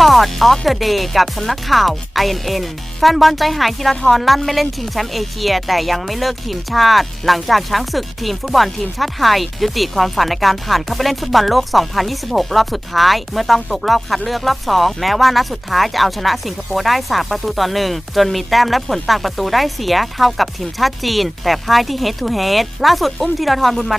Sport of the Day กับสำนักข่าว INN แฟนบอลใจหายธีรทรลั่นไม่เล่นชิงแชมป์เอเชีย แต่ยังไม่เลิกทีมชาติ หลังจากช้างศึกทีมฟุตบอลทีมชาติไทย ยุติความฝันในการผ่านเข้าไปเล่นฟุตบอลโลก 2026 รอบสุดท้าย เมื่อต้องตกรอบคัดเลือกรอบ 2 แม้ว่านัดสุดท้ายจะเอาชนะสิงคโปร์ได้ 3 ประตูต่อ 1 จนมีแต้มและผลต่างประตูได้เสียเท่ากับทีมชาติจีน แต่พ่ายที่ head to head ล่าสุดอุ้มธีรทรบุญมา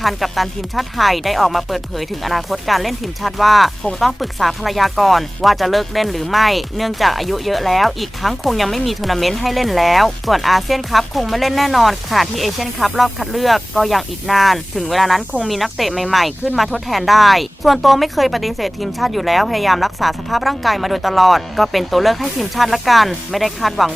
ทันกับตันทีมชาติไทยได้ออกมาเปิดเผยถึงอนาคตการเล่นทีมชาติว่าคงต้องปรึกษาภรรยาก่อนว่าจะเลิกเล่นหรือไม่ เนื่องจากอายุเยอะแล้ว อีกทั้งคงยังไม่มีทัวร์นาเมนต์ให้เล่นแล้ว ส่วนอาเซียนคัพคงไม่เล่นแน่นอนขณะที่เอเชียนคัพรอบคัดเลือกก็ยังอีกนาน ถึงเวลานั้นคงมีนักเตะใหม่ๆ ขึ้นมาทดแทนได้ ส่วนตัวไม่เคยปฏิเสธทีมชาติอยู่แล้วพยายามรักษาสภาพร่างกายมาโดยตลอด ก็เป็นตัวเลือกให้ทีมชาติละกัน ไม่ได้คาดหวัง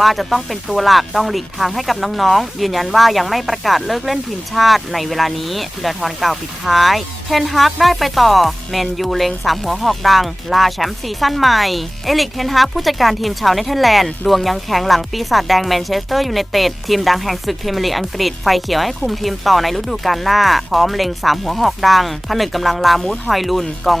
ว่าจะต้องเป็นตัวหลักต้องหลีกทางให้กับน้องๆยืนยันว่ายังไม่ประกาศเลิกเล่นทีมชาติในเวลานี้ธีรทรกล่าวปิดท้ายเทนฮากได้ไปต่อแมนยูเล็งสามหัวหอกดังล่าแชมป์ซีซั่นใหม่เอลิกเทนฮาผู้จัดการทีมชาวเนเธอร์แลนด์ดวงยังแข็งหลังปีศาจแดงแมนเชสเตอร์ยูไนเต็ดทีมดังแห่งศึกพรีเมียร์ลีกอังกฤษ ไฟเขียวให้คุมทีมต่อในฤดูกาลหน้า พร้อมเล็งสามหัวหอกดัง ผนึกกำลังลามูดฮอยลุน กอง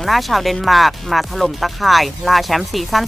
หน้าชาวเดนมาร์ก มาถล่มตะข่าย ลาแชมป์ซีซั่น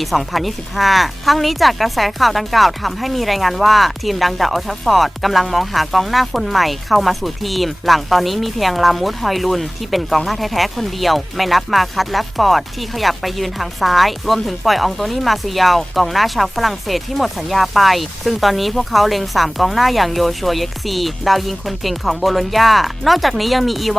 2024-2025 ทั้งนี้จากกระแสข่าวดังกล่าวทำให้มีรายงานว่าทีมดังจากออลทัฟฟอร์ดกำลังมองหากองหน้าคนใหม่เข้ามาสู่ทีม หลังตอนนี้มีเพียงลามูดฮอยลุนที่เป็นกองหน้าแท้ๆคนเดียว ไม่นับมาคัตและฟอร์ดที่ขยับไปยืนทางซ้าย รวมถึงปล่อยองโตนี่มาซิยาลกองหน้าชาวฝรั่งเศสที่หมดสัญญาไป ซึ่งตอนนี้พวกเขาเล็ง 3 กองหน้าอย่างโยชัวเย็กซี ดาวยิงคนเก่งของโบโลญญานอกจากนี้ยังมีอีว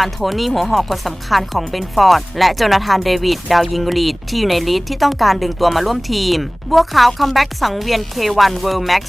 านโทนี่หัวหอกคนสำคัญของเบนฟอร์ด และโจนาธานเดวิดดาวยิงลีดที่อยู่ในลิสต์ที่ต้องการดึงตัวมาร่วมทีม บัวขาวคัมแบ็กสังเวียน K1 World Max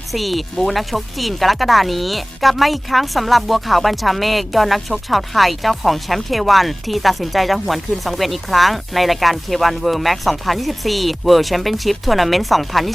2024 บูนักชกจีนกรกฎานี้ กลับมาอีกครั้งสำหรับบัวขาวบัญชาเมฆยอดนักชกชาวไทยเจ้าของแชมป์ K1 ที่ตัดสินใจจะหวนคืนสังเวียนอีกครั้งในรายการ K1 World Max 2024 World Championship Tournament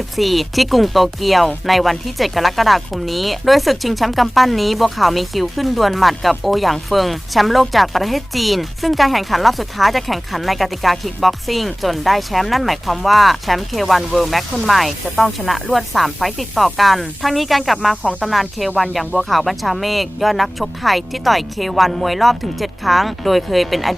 2024 ที่กรุงโตเกียวในวันที่ 7 กรกฎาคมนี้ โดยศึกชิงแชมป์กำปั้นนี้บัวขาวมีคิวขึ้นดวลหมัดกับโอหยางเฟิง แชมป์โลกจากประเทศจีน ซึ่งการแข่งขันรอบสุดท้ายจะแข่งขันในกติกาคิกบ็อกซิ่งจนได้แชมป์นั่นหมายความว่าแชมป์ K1 World Max คนใหม่ จะต้องชนะรวด 3 ไฟต์ติดต่อกัน ทั้งนี้การกลับมาของตำนาน K1 อย่างบัวขาวบัญชาเมฆยอดนักชกไทยที่ต่อย K1 มวยรอบถึง 7 ครั้ง โดยเคยเป็นอ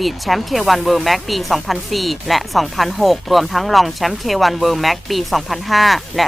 ดีตแชมป์ K1 World Max ปี 2004 และ 200 2006 รวมทั้งรองแชมป์ K1 World Max ปี 2005 และ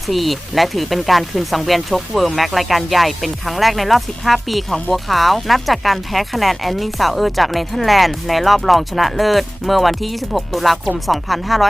2014 และถือเป็นการคืนสังเวียนชก World Max รายการใหญ่เป็นครั้งแรกในรอบ 15 ปีของบัวขาว นับจากการแพ้คะแนนแอนนี่ซาวเออร์จากเนเธอร์แลนด์ในรอบรองชนะเลิศ เมื่อวันที่ 26 ตุลาคม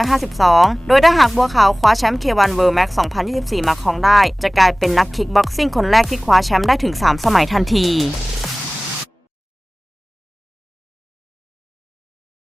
2552 โดยถ้าหากบัวขาวคว้าแชมป์ K1 World Max 2024 มาครองได้ จะกลายเป็นนักคิกบ็อกซิ่งคนแรกที่คว้าแชมป์ได้ถึง 3 สมัยทันที